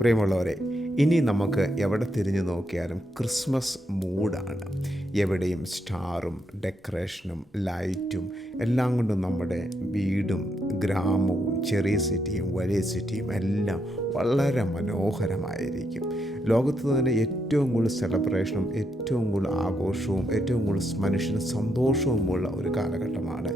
പ്രിയമുള്ളവരെ ഇനി നമുക്ക് എവിടെ തിരിഞ്ഞു നോക്കിയാലും ക്രിസ്മസ് മൂഡാണ്. എവിടെയും സ്റ്റാറും ഡെക്കറേഷനും ലൈറ്റും എല്ലാം കൊണ്ടും നമ്മുടെ വീടും ഗ്രാമവും ചെറിയ സിറ്റിയും വലിയ സിറ്റിയും എല്ലാം വളരെ മനോഹരമായിരിക്കും. ലോകത്ത് തന്നെ ഏറ്റവും കൂടുതൽ സെലിബ്രേഷനും ഏറ്റവും കൂടുതൽ ആഘോഷവും ഏറ്റവും കൂടുതൽ മനുഷ്യന് സന്തോഷവുമുള്ള ഒരു കാലഘട്ടമാണ്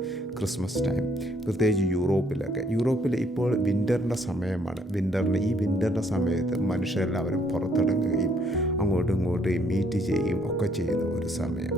ക്രിസ്മസ് ടൈം. പ്രത്യേകിച്ച് യൂറോപ്പിലൊക്കെ. യൂറോപ്പിൽ ഇപ്പോൾ വിന്ററിന്റെ സമയമാണ്. വിന്ററിന് ഈ വിന്ററിന്റെ സമയത്ത് മനുഷ്യരെല്ലാവരും പുറത്തിറങ്ങുകയും അങ്ങോട്ടും ഇങ്ങോട്ടും മീറ്റ് ചെയ്യുകയും ഒക്കെ ചെയ്യുന്ന ഒരു സമയം.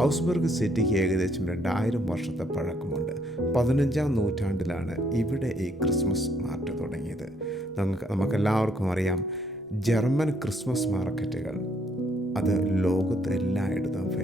ഔസ്ബർഗ് സിറ്റിക്ക് ഏകദേശം രണ്ടായിരം വർഷത്തെ പഴക്കമുണ്ട്. പതിനഞ്ചാം നൂറ്റാണ്ടിലാണ് ഇവിടെ ഈ ക്രിസ്മസ് മാർട്ട് തുടങ്ങിയത്. നമുക്ക് നമുക്കെല്ലാവർക്കും അറിയാം ജർമ്മൻ ക്രിസ്മസ് മാർക്കറ്റുകൾ അത് ലോകത്ത് എല്ലായിടത്തും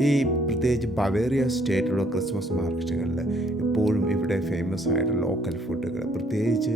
ഈ പ്രത്യേകിച്ച് ബവേറിയ സ്റ്റേറ്റിലുള്ള ക്രിസ്മസ് മാർക്കറ്റുകളിൽ ഇപ്പോഴും ഇവിടെ ഫേമസ് ആയിട്ടുള്ള ലോക്കൽ ഫുഡുകൾ പ്രത്യേകിച്ച്